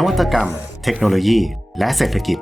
นวัตกรรม เทคโนโลยี และเศรษฐกิจ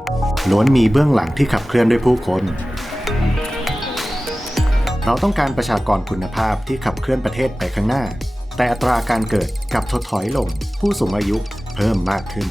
ล้วนมีเบื้องหลังที่ขับเคลื่อนด้วยผู้คน เราต้องการประชากรคุณภาพที่ขับเคลื่อนประเทศไปข้างหน้า แต่อัตราการเกิดกับถดถอยลง ผู้สูงอายุเพิ่มมากขึ้น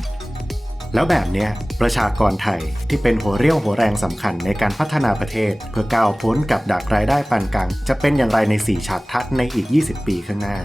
แล้วแบบเนี้ยประชากรไทยที่เป็นหัวเรี่ยวหัวแรงสำคัญในการพัฒนาประเทศ เพื่อก้าวพ้นกับดักรายได้ปานกลาง จะเป็นอย่างไรใน 4 ฉากทัศน์ในอีก 20 ปีข้างหน้า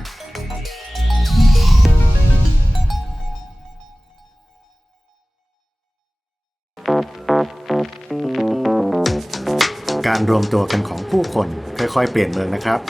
รวมตัวกันของผู้คนค่อยๆ เปลี่ยนเมืองนะครับ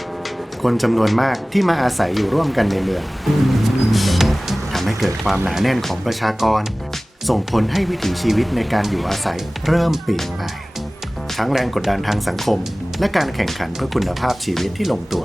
คนจำนวนมากที่มาอาศัยอยู่ร่วมกันในเมืองทำให้เกิดความหนาแน่นของประชากร ส่งผลให้วิถีชีวิตในการอยู่อาศัยเริ่มเปลี่ยนไป ทั้งแรงกดดันทางสังคม และการแข่งขันเพื่อคุณภาพชีวิตที่ลงตัว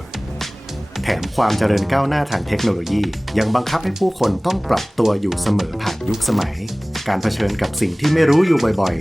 แถมความเจริญก้าวหน้าทางเทคโนโลยี ยังบังคับให้ผู้คนต้องปรับตัวอยู่เสมอผ่านยุคสมัย การเผชิญกับสิ่งที่ไม่รู้อยู่บ่อย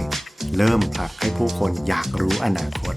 เริ่มผลักให้ผู้คนอยากรู้อนาคต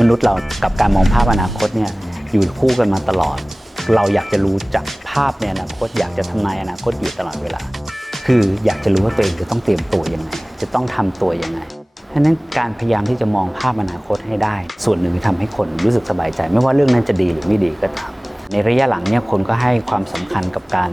มนุษย์เรากับการมองภาพอนาคตเนี่ยอยู่คู่กันมาตลอด เราอยากจะรู้จักภาพในอนาคต อยากจะทำนายอนาคตอยู่ตลอดเวลา คืออยากจะรู้ว่าตัวเองจะต้องเตรียมตัวยังไง จะต้องทำตัวยังไงเพราะนั้นการพยายามที่จะมองภาพอนาคตให้ได้ ส่วนหนึ่งคือทำให้คนรู้สึกสบายใจ ไม่ว่าเรื่องนั้นจะดีหรือไม่ดีก็ตามในระยะหลังเนี่ยคนก็ให้ความสำคัญกับการ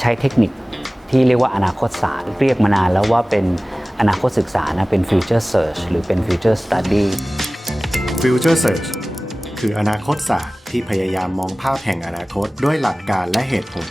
ใช้เทคนิคที่เรียกว่าอนาคตศาสตร์เรียกมานานแล้วว่าเป็น อนาคตศึกษานะเป็น future search หรือเป็น future study Future Search คืออนาคตศาสตร์ที่พยายามมองภาพแห่งอนาคตด้วยหลักการและเหตุผล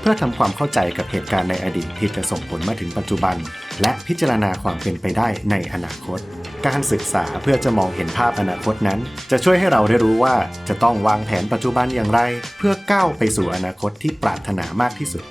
เพื่อทำความเข้าใจกับเหตุการณ์ในอดีตที่จะส่งผลมาถึงปัจจุบัน และพิจารณาความเป็นไปได้ในอนาคต การศึกษาเพื่อจะมองเห็นภาพอนาคตนั้น จะช่วยให้เราได้รู้ว่าจะต้องวางแผนปัจจุบันอย่างไร เพื่อก้าวไปสู่อนาคตที่ปรารถนามากที่สุด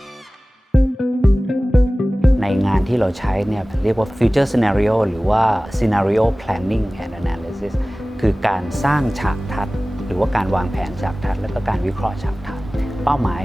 งานที่เราใช้เนี่ยเรียกว่า future scenario หรือว่า scenario planning and analysis คือการสร้างฉากทัศน์ หรือว่าการวางแผนฉากทัศน์และก็การวิเคราะห์ฉากทัศน์ เป้าหมาย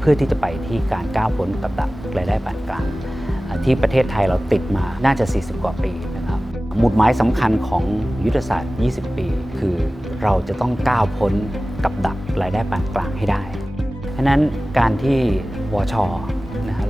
เพื่อที่จะไปที่การก้าวพ้นกับดักรายได้ปานกลางที่ประเทศไทยเราติดมาน่าจะ 40 กว่าปีนะครับหมุดหมายสำคัญของยุทธศาสตร์ 20 ปี คือเราจะต้องก้าวพ้นกับดักรายได้ปานกลางให้ได้เพราะฉะนั้นการที่วช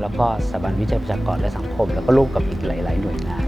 แล้วก็สถาบันวิจัยประชากรและสังคม แล้วก็ร่วมกับอีกหลาย ๆ หน่วยงาน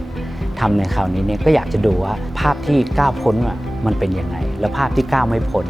ทำในคราวนี้เนี่ยก็อยากจะดูว่าภาพที่ก้าวพ้นอะมันเป็นยังไง แล้วภาพที่ก้าวไม่พ้น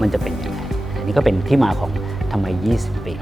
มันจะเป็นยังไงอันนี้ก็เป็นที่มาของทำไม 20 ปี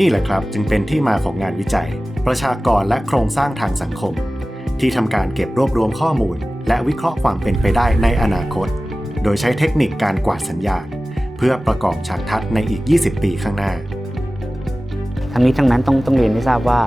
นี่แหละครับจึงเป็นที่มาของงานวิจัย ประชากรและโครงสร้างทางสังคม ที่ทำการเก็บรวบรวมข้อมูล และวิเคราะห์ความเป็นไปได้ในอนาคต โดยใช้เทคนิคการกวาดสัญญาณเพื่อประกอบฉากทัศน์ในอีก 20 ปีข้างหน้า ทั้งนี้ทั้งนั้นต้องต้องเรียนให้ทราบว่า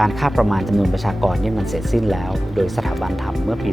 การคาดประมาณจำนวนประชากรนี่มันเสร็จสิ้นแล้ว โดยสถาบันทำเมื่อปี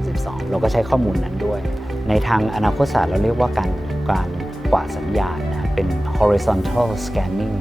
2512 เราก็ใช้ข้อมูลนั้นด้วย ในทางอนาคตศาสตร์เราเรียกว่าการการกวาดสัญญาณนะเป็น horizontal scanning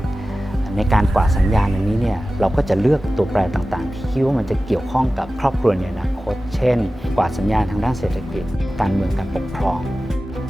ในการกวาดสัญญาณอันนี้เนี่ยเราก็จะเลือกตัวแปรต่างๆ ที่คิดว่ามันจะเกี่ยวข้องกับครอบครัวในอนาคต เช่น กวาดสัญญาณทางด้านเศรษฐกิจ การเมืองการปกครอง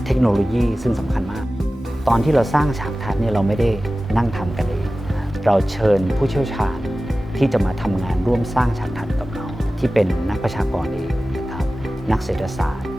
เทคโนโลยีซึ่งสำคัญมาก ตอนที่เราสร้างฉากทัศน์เนี่ยเราไม่ได้นั่งทำกันเอง เราเชิญผู้เชี่ยวชาญที่จะมาทำงานร่วมสร้างฉากทัศน์กับเรา ที่เป็นนักประชากรเองนะครับ นักเศรษฐศาสตร์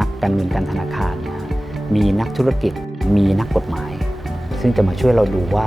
นักการเงินการธนาคารนะมีนักธุรกิจ มีนักกฎหมาย ซึ่งจะมาช่วยเราดูว่า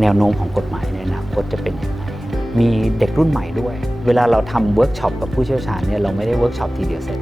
แนวโน้มของกฎหมายในอนาคตจะเป็นยังไง มีเด็กรุ่นใหม่ด้วย เวลาเราทำเวิร์กช็อปกับผู้เชี่ยวชาญเนี่ยเราไม่ได้เวิร์กช็อปทีเดียวเสร็จ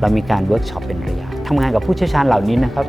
เรามีการเวิร์กช็อปเป็นระยะทำงานกับผู้เชี่ยวชาญเหล่านี้นะครับ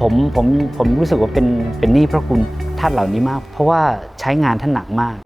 ผมผมผมรู้สึกว่าเป็นเป็นหนี้พระคุณ ท่านเหล่านี้มาก เพราะว่าใช้งานท่านหนักมาก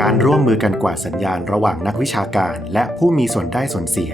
การร่วมมือกันกวาดสัญญาณระหว่างนักวิชาการ และผู้มีส่วนได้ส่วนเสีย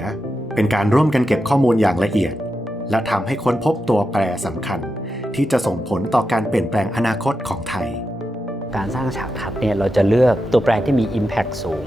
เป็นการร่วมกันเก็บข้อมูลอย่างละเอียด และทำให้ค้นพบตัวแปรสำคัญ ที่จะส่งผลต่อการเปลี่ยนแปลงอนาคตของไทย การสร้างฉากทัศน์เนี่ยเราจะเลือกตัวแปรที่มี Impact สูง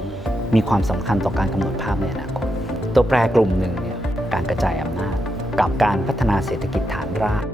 มีความสำคัญต่อการกำหนดภาพในอนาคต ตัวแปรกลุ่มหนึ่งเนี่ยการกระจายอำนาจกับการพัฒนาเศรษฐกิจฐานราก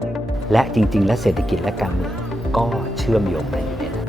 และจริง ๆ และเศรษฐกิจและการเมือง ก็เชื่อมโยงกันอยู่ในนั้น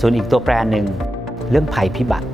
ส่วนอีกตัวแปรหนึ่งเรื่องภัยพิบัติ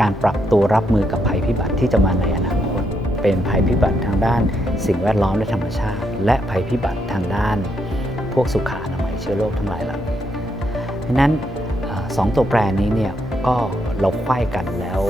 การปรับตัวรับมือกับภัยพิบัติที่จะมาในอนาคต เป็นภัยพิบัติทางด้าน สิ่งแวดล้อมและธรรมชาติ และภัยพิบัติทางด้าน พวกสุขอนามัยเชื้อโรคทั้งหลายเหล่านี้เพราะนั้นสองตัวแปรนี้เนี่ยก็เราไขว้กันแล้ว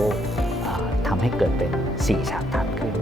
ทำให้เกิดเป็น4ฉากทัศน์ขึ้น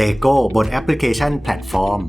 Lego บนแอปพลิเคชันแพลตฟอร์ม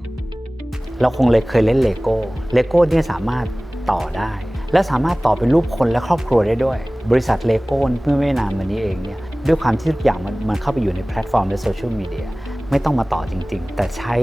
เราคงเลยเคยเล่นเลโก้เลโก้เนี่ยสามารถต่อได้ และสามารถต่อเป็นรูปคนและครอบครัวได้ด้วย บริษัทเลโก้เมื่อไม่นานมานี้เองเนี่ยด้วยความที่ทุกอย่างมันมันเข้าไปอยู่ในแพลตฟอร์มและโซเชียลมีเดียไม่ต้องมาต่อจริง ๆ แต่ใช้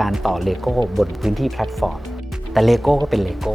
การต่อเลโก้บนพื้นที่แพลตฟอร์ม แต่เลโก้ก็เป็นเลโก้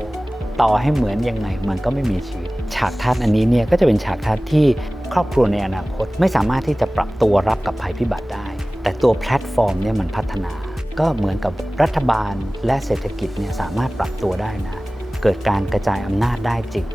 ต่อให้เหมือนยังไงมันก็ไม่มีชีวิต ฉากทัศน์อันนี้เนี่ยก็จะเป็นฉากทัศน์ที่ครอบครัวในอนาคตไม่สามารถที่จะปรับตัวรับกับภัยพิบัติได้ แต่ตัวแพลตฟอร์มเนี่ยมันพัฒนา ก็เหมือนกับรัฐบาลและเศรษฐกิจเนี่ยสามารถปรับตัวได้นะ เกิดการกระจายอำนาจได้จริง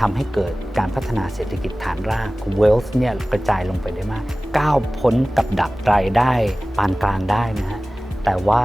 ทำให้เกิดการพัฒนาเศรษฐกิจฐานราก wealth เนี่ยกระจายลงไปได้มาก ก้าวพ้นกับดักรายได้ปานกลางได้นะฮะแต่ว่า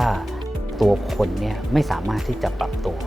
ตัวคนเนี่ยไม่สามารถที่จะปรับตัว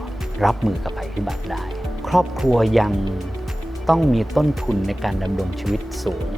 รับมือกับภัยพิบัติได้ ครอบครัวยังต้องมีต้นทุนในการดำรงชีวิตสูง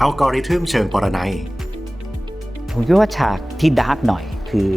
อัลกอริทึมเชิงปรนัยผมคิดว่าฉากที่ดาร์กหน่อย คือ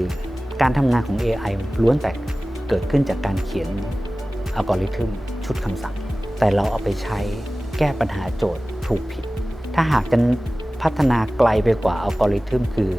การทำงานของ AI ล้วนแต่เกิดขึ้นจากการเขียนอัลกอริทึมชุดคำสั่ง แต่เราเอาไปใช้แก้ปัญหาโจทย์ถูกผิด ถ้าหากจะพัฒนาไกลไปกว่าอัลกอริทึมคือ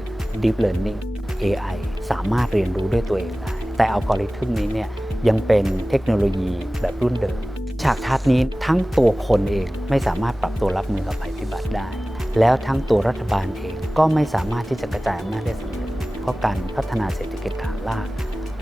Deep Learning AI สามารถเรียนรู้ด้วยตัวเองได้ แต่อัลกอริทึมนี้เนี่ยยังเป็นเทคโนโลยีแบบรุ่นเดิม ฉากทัศน์นี้ทั้งตัวคนเองไม่สามารถปรับตัวรับมือกับภัยพิบัติได้ แล้วทั้งตัวรัฐบาลเองก็ไม่สามารถที่จะกระจายอำนาจได้สำเร็จ เพราะการพัฒนาเศรษฐกิจฐานราก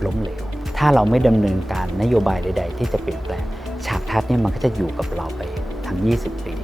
ล้มเหลว ถ้าเราไม่ดำเนินการนโยบายใด ๆ ที่จะเปลี่ยนแปลง ฉากทัศน์เนี่ยมันก็จะอยู่กับเราไปทั้ง 20 ปี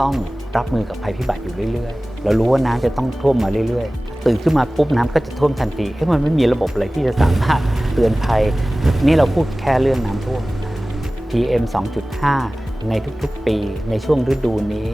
ต้องรับมือกับภัยพิบัติอยู่เรื่อย ๆ เรารู้ว่าน้ำจะต้องท่วมมาเรื่อย ๆ ตื่นขึ้นมาปุ๊บน้ำก็จะท่วมทันทีเฮ้ยมันไม่มีระบบอะไรที่จะสามารถเตือนภัย นี่เราพูดแค่เรื่องน้ำท่วม PM 2.5 ในทุกๆปี ในช่วงฤดูนี้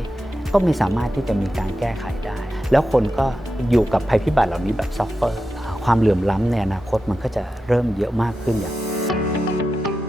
ก็ไม่สามารถที่จะมีการแก้ไขได้ แล้วคนก็อยู่กับภัยพิบัติเหล่านี้แบบซัฟเฟอร์ ความเหลื่อมล้ำในอนาคตมันก็จะเริ่มเยอะมากขึ้นอย่าง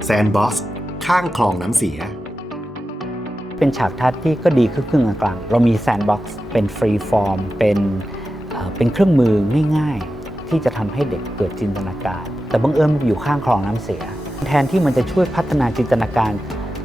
แซนบ็อกซ์ข้างคลองน้ำเสีย เป็นฉากทัศน์ที่ก็ดีครึ่งๆกลางๆเรามีแซนด์บ็อกซ์เป็นฟรีฟอร์มเป็นเอ่อเป็นเครื่องมือง่ายๆ ที่จะทำให้เด็กเกิดจินตนาการ แต่บังเอิญมันอยู่ข้างคลองน้ำเสีย แทนที่มันจะช่วยพัฒนาจินตนาการ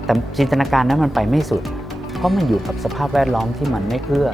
แต่จินตนาการนั้นมันไปไม่สุดเพ ราะมันอยู่กับสภาพแวดล้อมที่มันไม่เอื้อ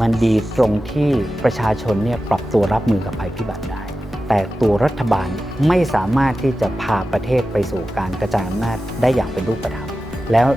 มันดีตรงที่ประชาชนเนี่ยปรับตัวรับมือกับภัยพิบัติได้ แต่ตัวรัฐบาลไม่สามารถที่จะพาประเทศไปสู่การกระจายอำนาจได้อย่างเป็นรูปธรรม แล้ว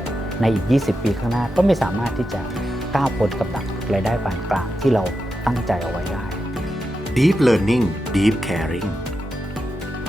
ในอีก 20 ปีข้างหน้าก็ไม่สามารถที่จะก้าวพ้นกับดักรายได้ปานกลางที่เราตั้งใจเอาไว้ได้ Deep Learning Deep Caring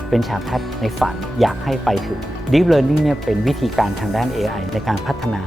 เป็นฉากทัศน์ในฝันอยากให้ไปถึง Deep Learning เนี่ยเป็นวิธีการทางด้าน AI ในการพัฒนา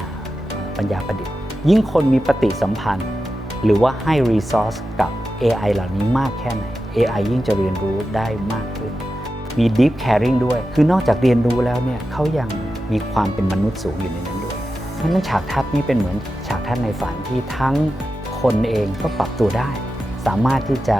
ปัญญาประดิษฐ์ ยิ่งคนมีปฏิสัมพันธ์ หรือว่าให้ resource กับ AI เหล่านี้มากแค่ไหน AI ยิ่งจะเรียนรู้ได้มากขึ้น มี deep caring ด้วย คือนอกจากเรียนรู้แล้วเนี่ยเขายังมีความเป็นมนุษย์สูงอยู่ในนั้นด้วยเพราะฉะนั้นฉากทัศน์นี้เป็นเหมือนฉากทัศน์ในฝันที่ทั้งคนเองก็ปรับตัวได้ สามารถที่จะ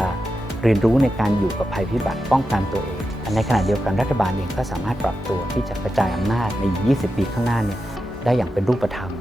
เรียนรู้ในการอยู่กับภัยพิบัติป้องกันตัวเอง ในขณะเดียวกันรัฐบาลเองก็สามารถปรับตัวที่จะกระจายอำนาจใน 20 ปีข้างหน้าเนี่ยได้อย่างเป็นรูปธรรม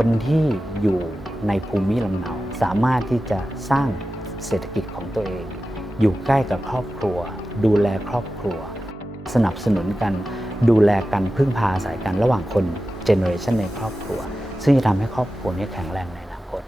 คนที่อยู่ในภูมิลำเนา สามารถที่จะสร้างเศรษฐกิจของตัวเอง อยู่ใกล้กับครอบครัว ดูแลครอบครัว สนับสนุนกัน ดูแลกันพึ่งพาอาศัยกันระหว่างคนเจเนอเรชันในครอบครัว ซึ่งจะทำให้ครอบครัวนี้แข็งแรงในอนาคต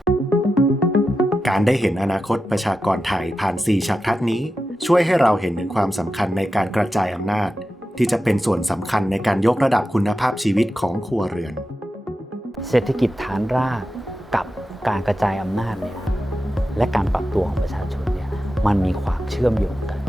การได้เห็นอนาคตประชากรไทยผ่าน4ฉากทัศน์นี้ ช่วยให้เราเห็นถึงความสำคัญในการกระจายอำนาจ ที่จะเป็นส่วนสำคัญในการยกระดับคุณภาพชีวิตของครัวเรือน เศรษฐกิจฐานรากกับการกระจายอำนาจเนี่ยและการปรับตัวของประชาชนเนี่ยมันมีความเชื่อมโยงกัน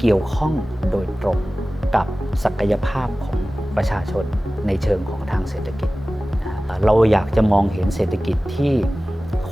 เกี่ยวข้องโดยตรงกับศักยภาพของประชาชนในเชิงของทางเศรษฐกิจ เราอยากจะมองเห็นเศรษฐกิจที่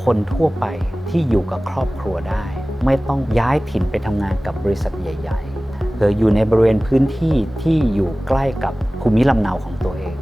คนทั่วไปที่อยู่กับครอบครัวได้ ไม่ต้องย้ายถิ่นไปทำงานกับบริษัทใหญ่ ๆ หรืออยู่ในบริเวณพื้นที่ที่อยู่ใกล้กับภูมิลำเนาของตัวเอง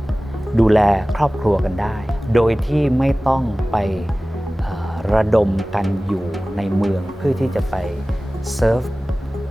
ดูแลครอบครัวกันได้ โดยที่ไม่ต้องไประดมกันอยู่ในเมืองเพื่อที่จะไปเซิร์ฟ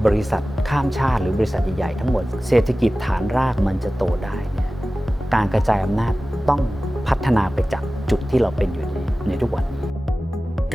บริษัทข้ามชาติหรือบริษัทใหญ่ๆทั้งหมด เศรษฐกิจฐานรากมันจะโตได้ การกระจายอำนาจต้องพัฒนาไปจากจุดที่เราเป็นอยู่ในในทุกวันนี้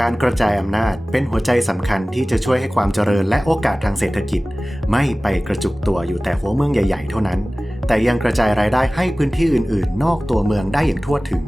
การกระจายอำนาจเป็นหัวใจสำคัญที่จะช่วยให้ความเจริญและโอกาสทางเศรษฐกิจ ไม่ไปกระจุกตัวอยู่แต่หัวเมืองใหญ่ ๆ เท่านั้น แต่ยังกระจายรายได้ให้พื้นที่อื่น ๆ นอกตัวเมืองได้อย่างทั่วถึง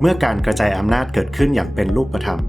เมื่อการกระจายอำนาจเกิดขึ้นอย่างเป็นรูปธรรม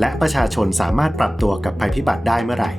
และประชาชนสามารถปรับตัวกับภัยพิบัติได้เมื่อไหร่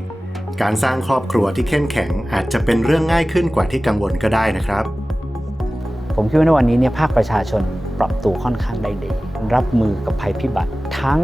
การสร้างครอบครัวที่เข้มแข็งอาจจะเป็นเรื่องง่ายขึ้นกว่าที่กังวลก็ได้นะครับ ผมคิดว่าในวันนี้เนี่ยภาคประชาชนปรับตัวค่อนข้างได้ดีรับมือกับภัยพิบัติทั้ง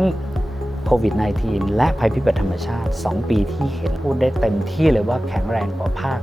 โควิด -19 และภัยพิบัติธรรมชาติ 2 ปีที่เห็นพูดได้เต็มที่เลยว่าแข็งแรงกว่าภาค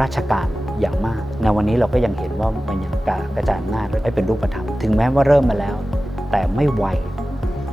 ราชการ อย่างมาก ในวันนี้เราก็ยังเห็นว่ามันยังกระจายอำนาจไม่เป็นรูปธรรม ถึงแม้ว่าเริ่มมาแล้ว แต่ไม่ไว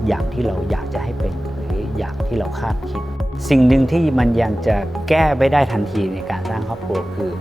อย่างที่เราอยากจะให้เป็นหรืออย่างที่เราคาดคิด สิ่งหนึ่งที่มันยังจะแก้ไม่ได้ทันทีในการสร้างครอบครัวคือ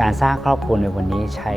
การสร้างครอบครัวในวันนี้ใช้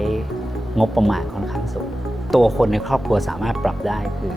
งบประมาณค่อนข้างสูง ตัวคนในครอบครัวสามารถปรับได้คือ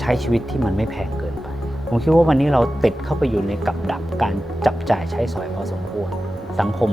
ใช้ชีวิตที่มันไม่แพงเกินไป ผมคิดว่าวันนี้เราติดเข้าไปอยู่ในกับดักการจับจ่ายใช้สอยพอสมควร สังคม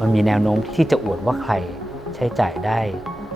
มันมีแนวโน้มที่จะอวดว่าใครใช้จ่ายได้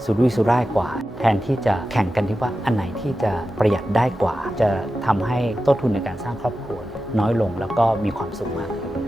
สุรุ่ยสุร่ายกว่า แทนที่จะแข่งกันที่ว่าอันไหนที่จะประหยัดได้กว่า จะทำให้ต้นทุนในการสร้างครอบครัว น้อยลงแล้วก็มีความสุขมากขึ้น